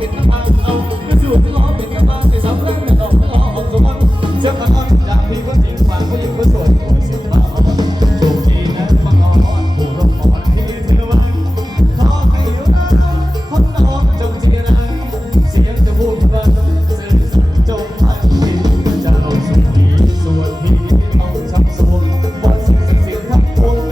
สูต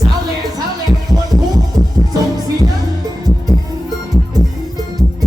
สาวแล่สาวแล่คนคุส่งเสียง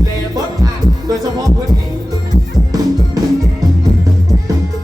ล่บดอะโดยเฉพาะพื้นที่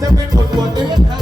จะเป็นคนบวชได้ไหมฮะ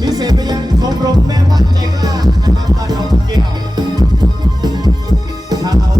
พิเศษไปยังชมรมแม่บ้านใจกล้านะครับบ้านหนองแก้วถ้าเอา